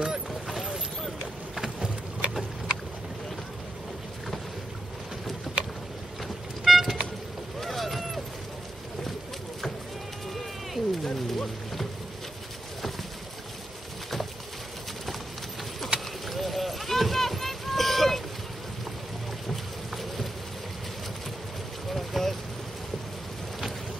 there.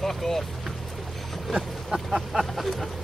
Fuck off.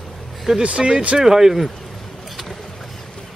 Good to see been, you too, Hayden.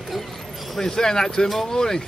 I've been saying that to him all morning.